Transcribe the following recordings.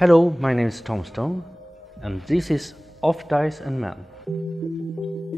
Hello, my name is Tom Stone, and this is Of Dice and Men.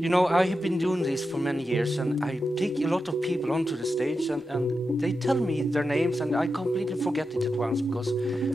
You know, I have been doing this for many years, and I take a lot of people onto the stage, and, and they tell me their names, and I completely forget it at once because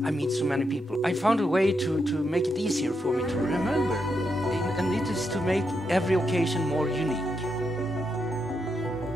I meet so many people. I found a way to, to make it easier for me to remember, and, and it is to make every occasion more unique.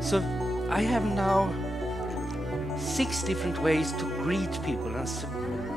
So I have now six different ways to greet people and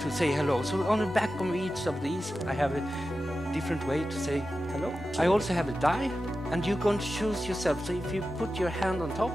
to say hello. So on the back of each of these, I have a different way to say hello. I also have a die, and you can choose yourself. So if you put your hand on top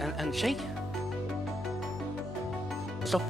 and, and shake, stop.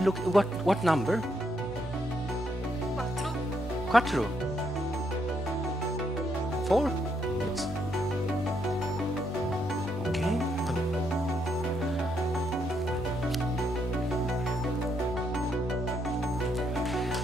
Look, what what number? Quattro. Quattro. Four.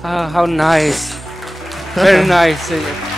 Ah, how nice. Very nice.